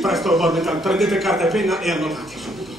Presto, Borbital, prendete carta e penna e annotate subito.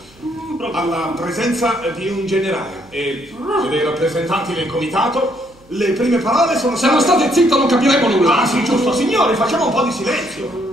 Alla presenza di un generale e dei rappresentanti del comitato, le prime parole sono Se non state zitto non capiremo nulla. Ah, sì, giusto, signori, facciamo un po' di silenzio.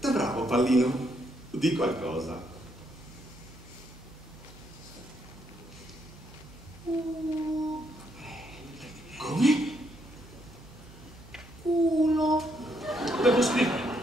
Da bravo, pallino. Di qualcosa.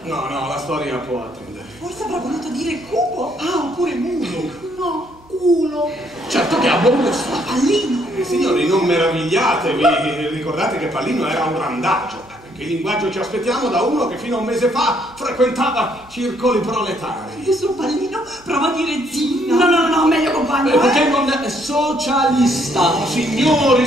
No, no, la storia può attendere. Forse avrà voluto dire cubo. Ah, oppure mulo. No, culo. Certo che ha buon gusto. Pallino. Eh, signori, non meravigliatevi, ricordate che Pallino era un randagio. Che linguaggio ci aspettiamo da uno che fino a un mese fa frequentava circoli proletari? Suo pallino prova a dire zinga. No, no, no, no, meglio compagno. Eh, Perché non è socialista? Signori,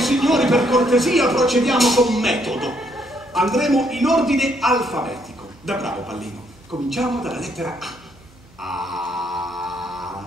signori, per cortesia procediamo con metodo. Andremo in ordine alfabetico. Da bravo, Pallino. Cominciamo dalla lettera A. A.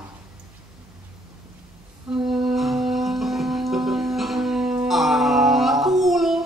A. Culo.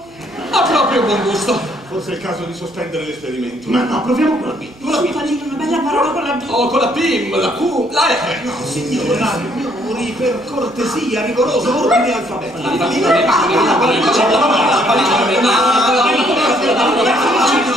Ha proprio buon gusto. Forse è il caso di sospendere l'esperimento. Ma no, proviamo con la B. Con la Sì, B. pallino, una bella parola con la B. Oh, con la PIM, la Q, la R. No, signori, signori, per cortesia, rigoroso ordine alfabetico. Pallino,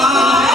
Oh!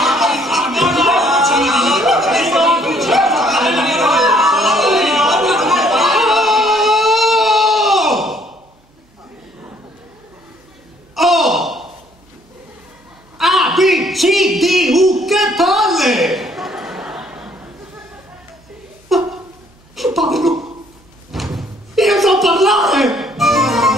A, B, C, D, U, che palle!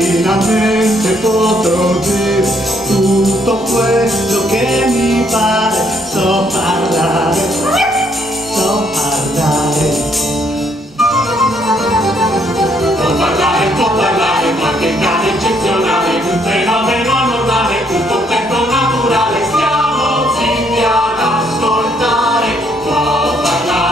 Finalmente potrò dire tutto quello che mi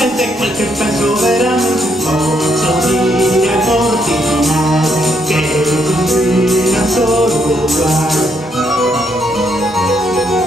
gente quel che penso veramente, posso dire ai portinari che combina solo guai.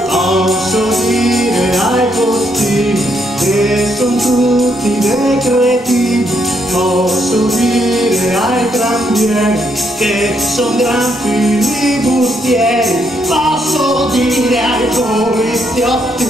Posso dire ai postini che sono tutti dei cretini, posso dire ai tramvieri che sono gran filibustieri, posso dire ai poliziotti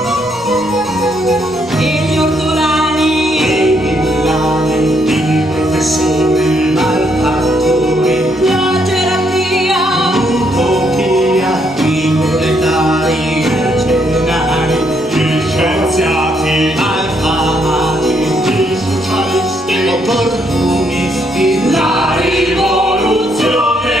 opportunisti, la rivoluzione,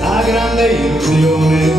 la grande illusione.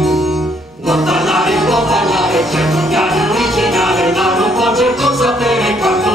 Può parlare, può parlare, certo che è originale, ma non può certo sapere quanto